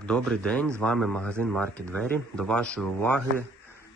Добрий день, з вами магазин Марки Двері. До вашої уваги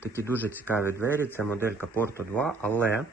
такі дуже цікаві двері. Це моделька Porto 2, але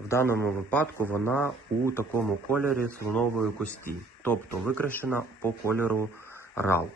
в даному випадку вона у такому кольорі слонової кості, тобто викрашена по кольору RAW.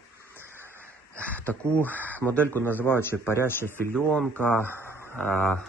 Таку модельку називають паряща фільонка е,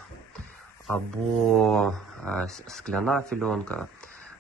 або е, скляна фільонка.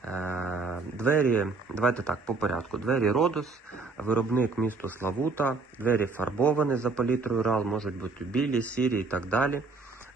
Е, Двері, давайте так, по порядку. Двері Родос, виробник місто Славута, двері фарбовані за палітрою RAL, можуть бути білі, сірі і так далі.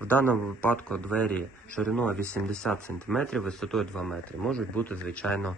В даному випадку двері шириною 80 см, висотою 2 метри. Можуть бути, звичайно,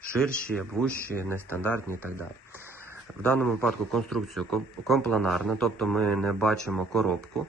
ширші, вущі, нестандартні і так далі. В даному випадку конструкцію ком- компланарна, тобто ми не бачимо коробку,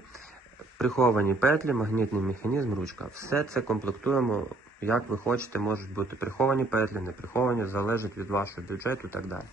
приховані петлі, магнітний механізм, ручка. Все це комплектуємо, як ви хочете, можуть бути приховані петлі, не приховані, залежить від вашого бюджету і так далі.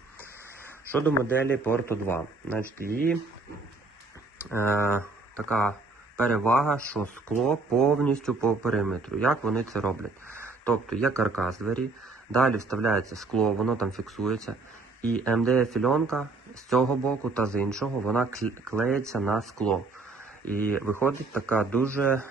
Щодо моделі Porto 2, значить її е, така перевага, що скло повністю по периметру. Як вони це роблять? Тобто є каркас двері, далі вставляється скло, воно там фіксується. І МДФ-фільонка з цього боку та з іншого вона кл- клеїться на скло. І виходить така дуже,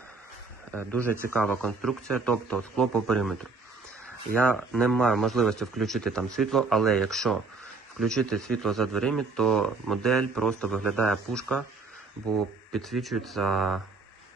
дуже цікава конструкція, тобто скло по периметру. Я не маю можливості включити там світло, але якщо включити світло за дверима, то модель просто виглядає пушка, бо підсвічується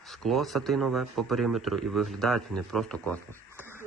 скло сатинове по периметру і виглядають вони просто космос.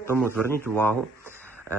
Тому зверніть увагу е,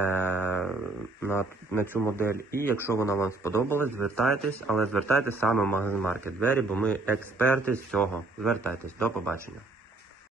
на, на цю модель. І якщо вона вам сподобалась, звертайтесь, але звертайтесь саме в магазин Маркет Двері, бо ми експерти з цього. Звертайтесь, до побачення.